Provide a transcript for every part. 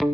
At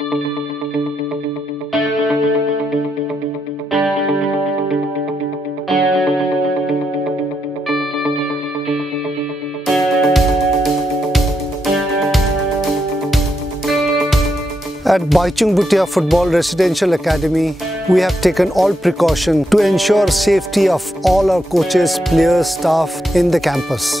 Bhaichung Bhutia Football Residential Academy, we have taken all precaution to ensure safety of all our coaches, players, staff in the campus.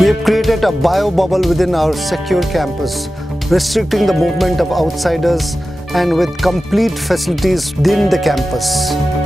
We have created a bio bubble within our secure campus, restricting the movement of outsiders and with complete facilities within the campus.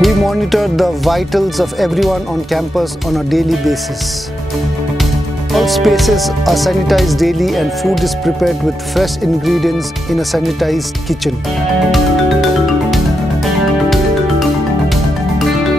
We monitor the vitals of everyone on campus on a daily basis. All spaces are sanitized daily and food is prepared with fresh ingredients in a sanitized kitchen.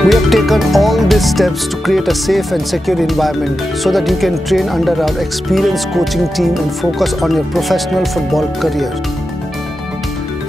We have taken all these steps to create a safe and secure environment so that you can train under our experienced coaching team and focus on your professional football career.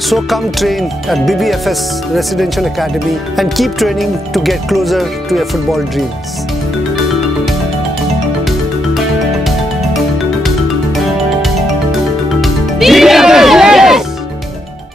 So come train at BBFS Residential Academy and keep training to get closer to your football dreams.